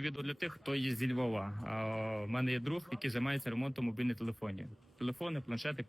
Відео для тих, хто є зі Львова. А, У мене є друг, який займається ремонтом мобільних телефонів. Телефони, планшети,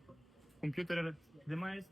комп'ютери займається?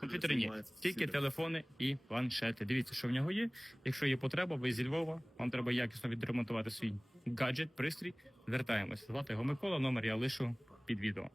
Комп'ютери ні. Тільки телефони і планшети. Дивіться, що в нього є. Якщо є потреба, ви зі Львова, вам треба якісно відремонтувати свій гаджет, пристрій. Звертаємось. Звати його Микола, номер я лишу під відео.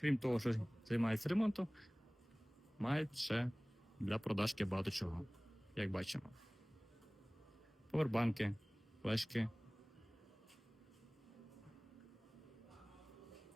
Крім того, що займається ремонтом, має ще для продажки багато чого, як бачимо. Повербанки, флешки.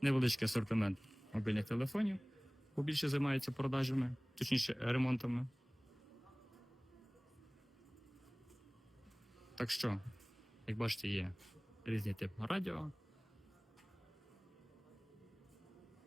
Невеличкий асортимент мобільних телефонів. Побільше займається продажами, точніше ремонтами. Так що, як бачите, є різні типи радіо.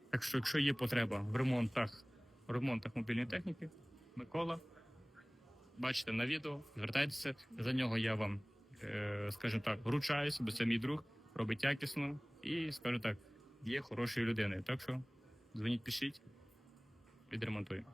Так що, якщо є потреба в ремонтах, в ремонтах мобільної техніки, Микола, бачите на відео, звертайтеся. За нього я вам, е, скажімо так, ручаюся, бо це мій друг, робить якісно і, скажу так, є хорошою людиною. Так що дзвоніть, пишіть, відремонтуємо.